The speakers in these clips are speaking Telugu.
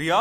Priya?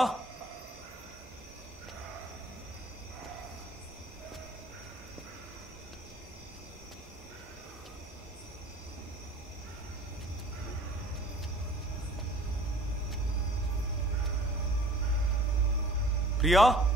Priya?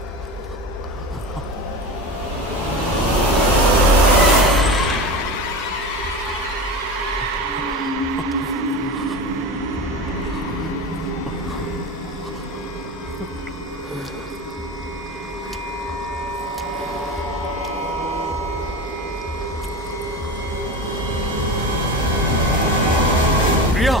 谁呀、